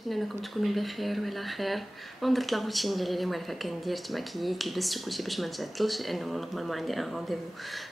نتمنى انكم تكونوا بخير وعلى خير. أنا درت لا روتين ديالي اللي معرفه كندير تماكيت لبست كلشي باش ما نتعطلش لأنه normalement عندي un rendez-vous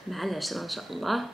مع العشرة ان شاء الله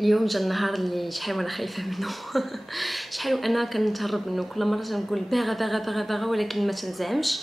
اليوم جا النهار اللي شحال وأنا خايفة منه. شحال وأنا كنتهرب منه. كل مرة تنقول باغا باغا باغا باغا ولكن ما تنزعمش.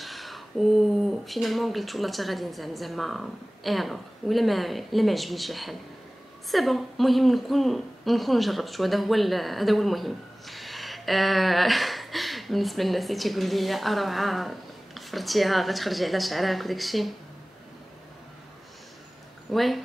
و finalement قلت والله حتى غادي نزعم زعما. ايالوغ ولا ما لا ما عجبنيش الحال. c'est bon المهم نكون نكون جربت. وهذا هو هذا هو المهم. بالنسبة للناس اللي تيقول لي أروعة فرتيها غتخرجي على شعرك وداكشي. oui.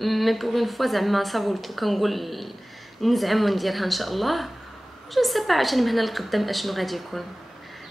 mais pour une fois زعما صافولتو كنقول نزعم ونديرها إن شاء الله. je sais pas عشان من هنا لقدام أشنو غادي يكون.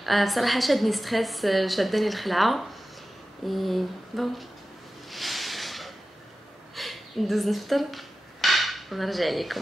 آه صراحة شادني stress شادني الخلعة. bon ندوز نفطر. ونرجع لكم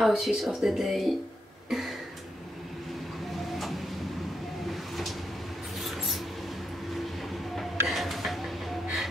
outfit of the day.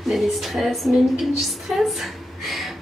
نالي stress ما يمكنش stress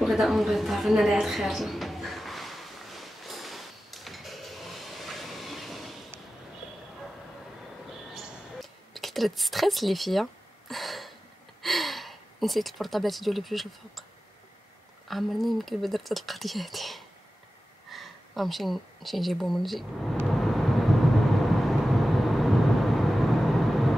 وغدا retard أنا اللي خارجه كثرة stress اللي فيا نسيت البورطابلات ديالي بجوج الفوق عمرني يمكن بدرت هاد القضية هادي غنمشي نمشي نجيبهم ونجي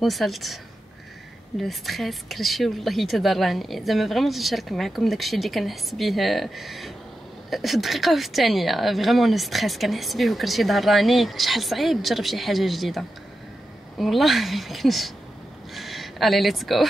وصلت le stress كلشي والله تضراني زعما vraiment نشارك معكم داكشي اللي كنحس به في الدقيقه وفي الثانية vraiment le stress كنحس به وكلشي ضراني شحال صعيب تجرب شي حاجة جديده والله ما يمكنش الي let's go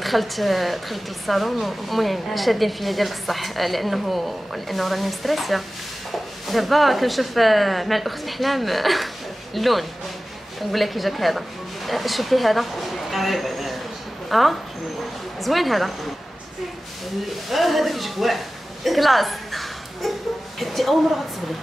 دخلت دخلت للصالون المهم شادين فيا ديال بصح لأنه لأنه راني مستريسية. دابا كنشوف مع الأخت احلام اللون. نقول لك جاك هذا. شوفي هذا. آه؟ زوين هذا. آه هذاك يجيك واعر. classe. حتى أول مرة غتصبري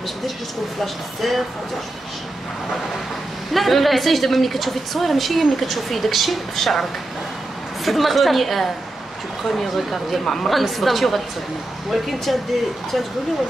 باش بديتش باش تكون فلاش بزاف لا لا لا علاش دابا ملي كتشوفي التصويره ماشي هي ملي كتشوفي داكشي في شعرك. تبقوني غيكار ديال ما عمرك ما. صبرتي وغتصدمي ولكن انت تقولي ولا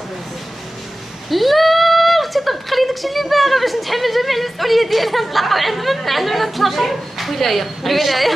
لا أختي طبق لي داكشي اللي باغا باش نتحمل جميع المسؤولية ديالها. نطلقوا عند من؟ عند من نطلقوا؟ ولاية. الولايه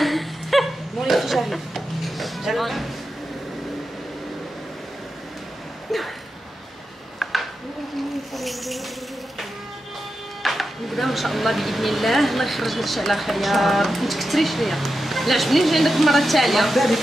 مولي نبدأ إن شاء الله بإذن الله. الله يخرج هذا الشيء على خير. يا رب ما تكثريش ليا لا عجبني نجي عندك المرة التالية.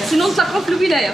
سينو نتلاقاو في الولايه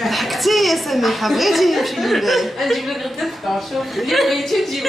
ضحكتي يا سميحة. بغيتي نمشي للولايه نجيب لك غدا الفطور شوف اللي بغيتي تجيب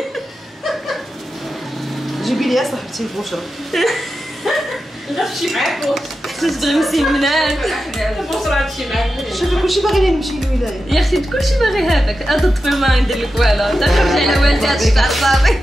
جيبي لي صاحبتي بوشرا غتمشي معاك واش خصك تغمسي منان بوصرة هادشي معاك شوفي كلشي باغي لي نمشي للولايه يا أختي كلشي باغي هذاك. هذا الطفل ما ندير لك والو تخرج على والدي هذا الشعر صافي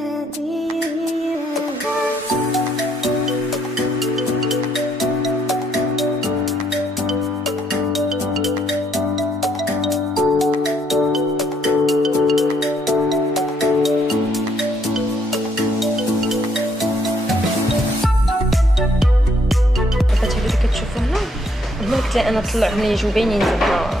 لها أنا طلع لي يجيو باينين زعما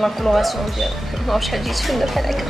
لا كولوراسيون ديال ما عرفتش شحال جيت فينا بحال هكا.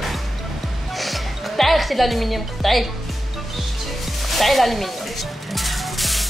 قطعي أختي الالومنيوم قطعي. قطعي الالومنيوم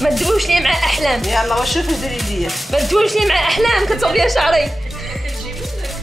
ما تدويوش ليا مع أحلام. يلا واش شوفي ديري ليا ما تدويوش ليا مع أحلام كتصوب ليا شعري.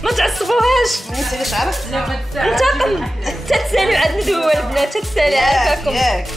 ما تعصبوهاش. انت اش عرفت انتقم تتسالي عاد ندوي البنات تتسالي عافاكم. ياك.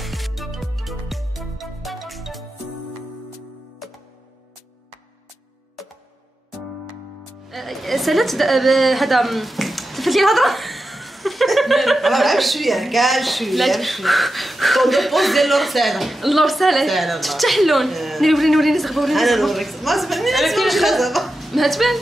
أه، سألت أه، هذا تفلتي الهضرة؟ لا نلعب شوية كاع شوية لا. بوز ديال الرساله الرساله تفتح اللون أه. نوريني نوريني زغبه وريني أنا نوريك. ما أنا كاين ما تبان.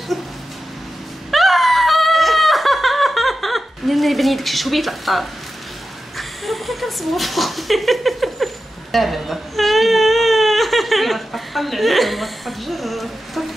داكشي شوية طلع الطار أنا كنصبر فوق لا لا لا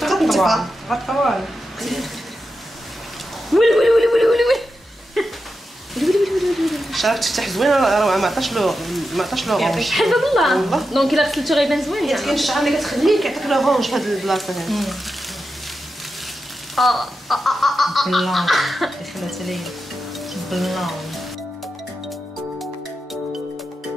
تقطع تقطع ولي ولي ولي ولي ولي ولي ولي ولي ولي شعرك تفتح زوين راه ما عطاش له ما عطاش l'orange حلفه بالله والله. donc إلا غسلتو غيبان زوين. حيت كاين يعني الشعر اللي كتخليه كيعطيك l'orange في هاد البلاصة هادي. آه، آه، آه. بلان دخلت عليا بلان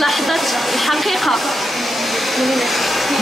لحظة الحقيقة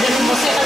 ديك الموسيقى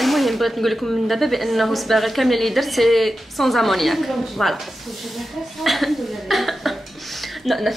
المهم بغيت نقول لكم من دابا بأنه الصباغه كاملة اللي درت c'est sans ammoniaque voilà لا لا لا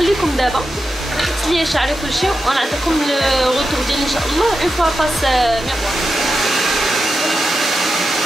نخليكم دابا. حط ليا شعري كلشي ونعطيكم الغوتور ديالي إن شاء الله. اون فوا باس ميغوار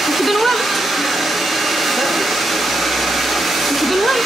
نكبل واحد نكبل واحد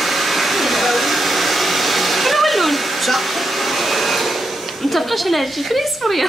أنا واللون متبقاش على هادشي خليه يصبر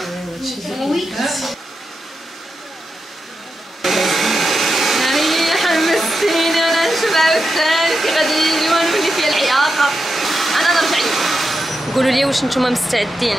قولوا لي واش نتوما مستعدين.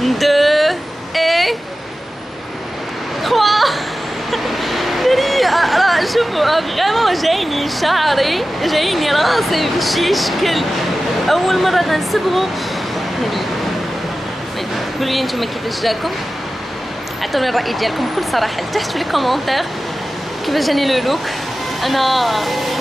ان دو اي. تخوا دري راه شوفوا vraiment جايني شعري جايني راسي بشي شكل. أول مرة غنصبغو يعني قولوا لي نتوما كيفاش جاكم. عطوني الرأي ديالكم بكل صراحة لتحت في les commentaires كيفاش جاني le look. أنا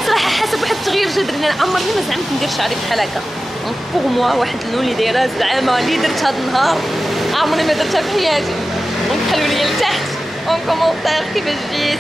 صراحة حسب واحد التغيير جذري أنا عمرني ما زعمت ندير شعري بحال هكا. pour moi واحد دايره زعما اللي درت هذا النهار عمرني ما درتها في حياتي donc خلوا لي لتحت en commentaire كيفاش جيت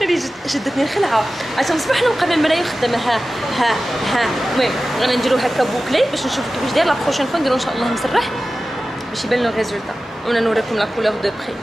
اللي شدتني الخلعه عشان صباح أنا مقابله المرايه وخدامه ها ها ها المهم غادي نديرو هكا bouclé باش نشوفو كيفاش داير la prochaine fois نديرو ان شاء الله مسرح باش يبان le résultat وأنا نوريكم la couleur de près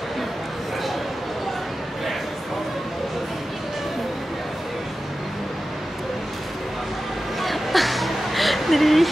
دري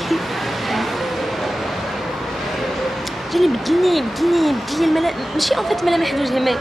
جاني بدلني بدلني بدلني الملا ماشي en fait ملامح الوجه mais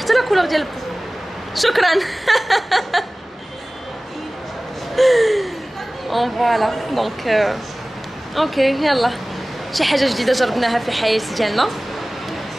حتى la couleur ديال شكرا. bon voilà donc okay يلا. شي حاجة جديدة جربناها في الحياة ديالنا.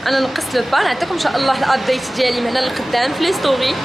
أنا نقصت le pas نعطيكم إن شاء الله ال update ديالي من هنا لقدام في les stories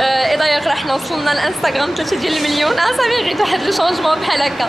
آه اي دايوغ راه حنا وصلنا لإنستغرام 3 ديال المليون. آه صافي غير واحد le changement بحال هكا.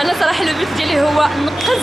أنا صراحة le but ديالي هو نقز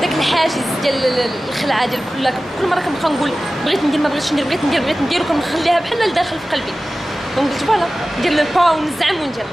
داك الحاجز ديال ال- الخلعة ديال كل كل مرة كنبقى نقول بغيت ندير ما بغيتش ندير بغيت ندير بغيت ندير وكنخليها بحال لداخل في قلبي. donc قلت voilà ندير le pas ونزعم وندير.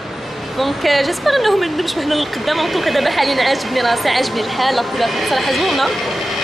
donc j'espère إنه ما ندمش من هنا للقدام tout cas دابا حاليا عاجبني راسي عاجبني الحال la couleur صراحة زوينة.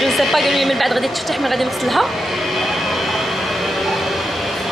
je sais pas قالوا لي من بعد غادي تفتح من غادي نغسلها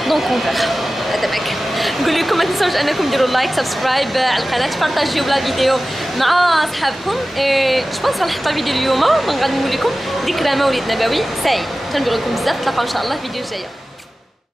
donc on verra هذا ما نقول لكم ما تنساوش أنكم ديروا like subscribe على القناة بارطاجيو la vidéo مع أصحابكم. et je pense غنحط الفيديو اليوم من غادي نقول لكم ذكرى مولد نبوي سعيد. تنبغيكم بزاف نتلاقاو إن شاء الله في فيديو جاية.